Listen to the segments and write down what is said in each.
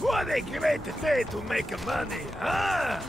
What a great day to make money, huh?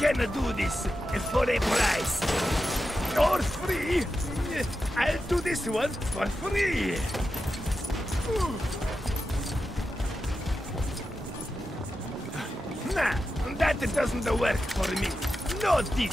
Can do this for a price. Or free. I'll do this one for free. Hmm. Nah, that doesn't work for me. No deal.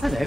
Hello,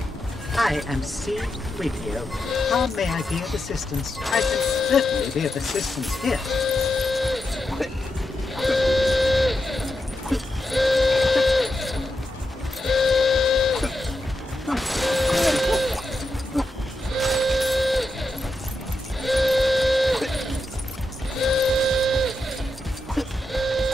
I am C-3PO. How may I be of assistance? I can certainly be of assistance here.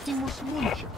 Optimus Munchem.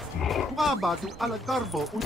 Babadu al garbo un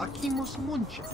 aqui nos munchos.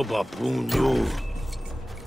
oba punju.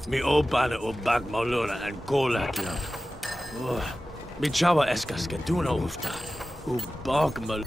Mi opane obak maulona en kolakia. Oh, mi chava eskas getuna ufta. Ubak mal...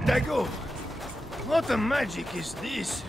Dago, what the magic is this?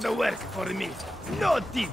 Doesn't work for me. No deal.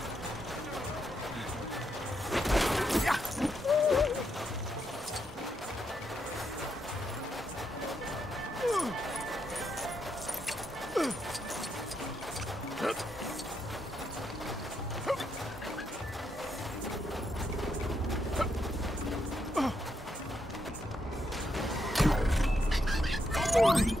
You're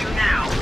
you now.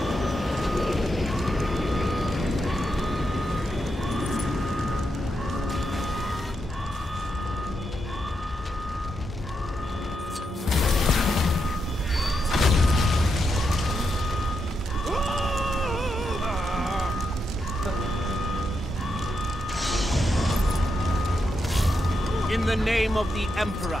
Name of the Emperor,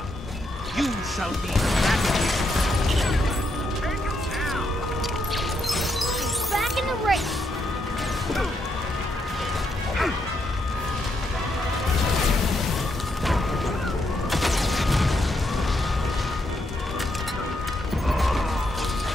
you shall be eradicated. Back in the race.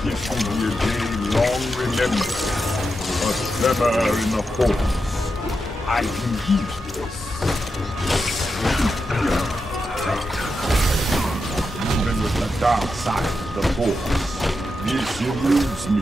This will be long remembered. A tremor in the force. I can use dark side of the force, this eludes me.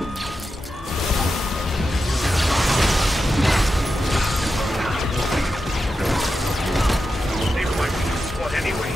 They might be a squad anyway.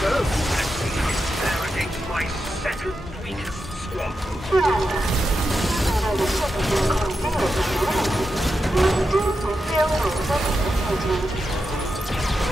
So, let's see how you fare against my second weakest squad.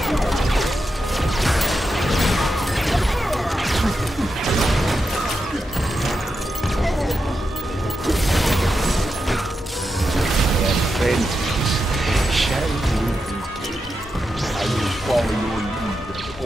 Apprentice,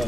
The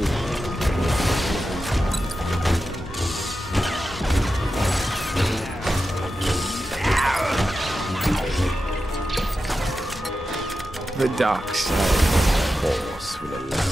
dark side of the force will allow.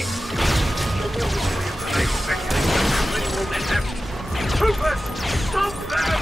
Troopers, stop them!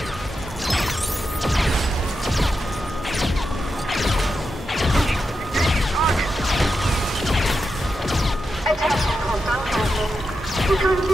Thank you.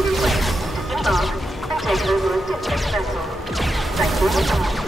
the west,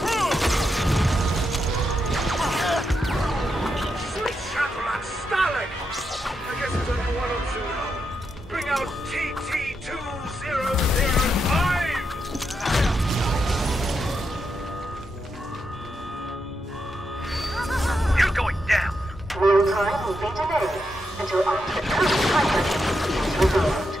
until after the current contract is resolved.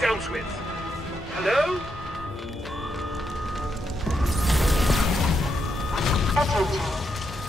Dealt with? Hello? Attention.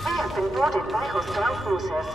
We have been boarded by hostile forces.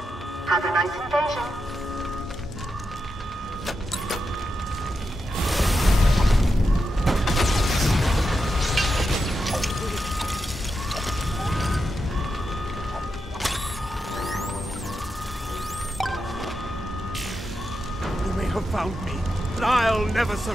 Have a nice invasion.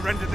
Surrender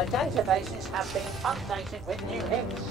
My databases have been updated with new hints.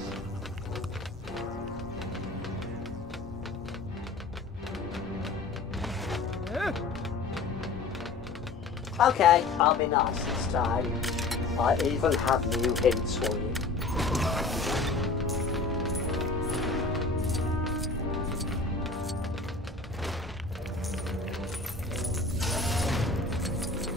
Okay, I'll be nice this time. I even have new hints for you.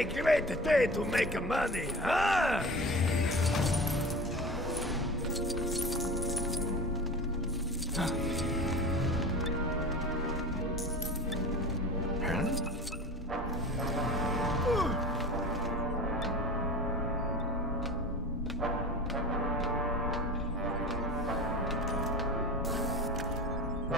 They great pay to make money, huh?